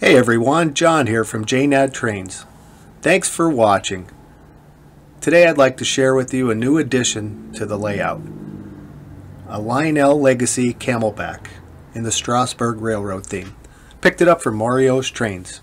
Hey everyone, John here from JNAD Trains. Thanks for watching. Today I'd like to share with you a new addition to the layout. A Lionel Legacy Camelback in the Strasburg Railroad theme. Picked it up from Mario's Trains.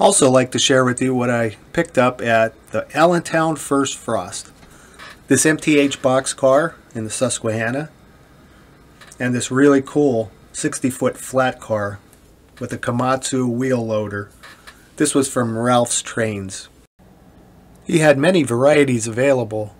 Also like to share with you what I picked up at the Allentown First Frost. This MTH boxcar in the Susquehanna and this really cool 60 foot flat car with a Komatsu wheel loader. This was from Ralph's Trains. He had many varieties available.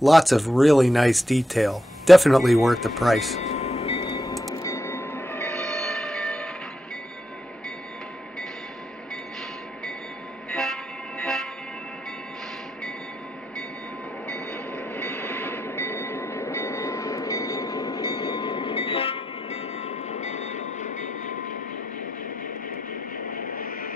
Lots of really nice detail. Definitely worth the price.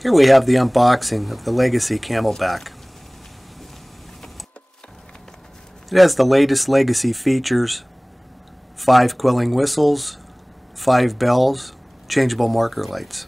Here we have the unboxing of the Legacy Camelback. It has the latest Legacy features, five quilling whistles, five bells, changeable marker lights.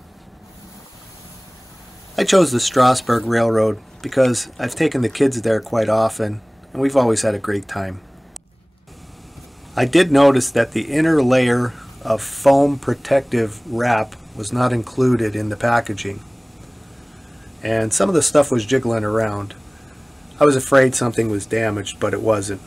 I chose the Strasburg Railroad because I've taken the kids there quite often and we've always had a great time. I did notice that the inner layer of foam protective wrap was not included in the packaging and some of the stuff was jiggling around. I was afraid something was damaged, but it wasn't.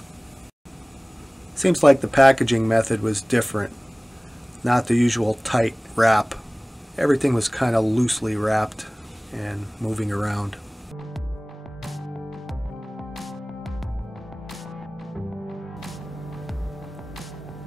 Seems like the packaging method was different, not the usual tight wrap. Everything was kind of loosely wrapped and moving around.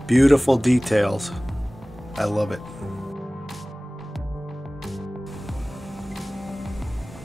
Beautiful details. I love it.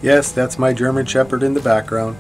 Yes, that's my German Shepherd in the background.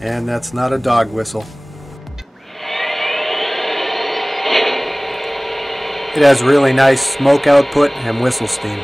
And that's not a dog whistle. It has really nice smoke output and whistle steam.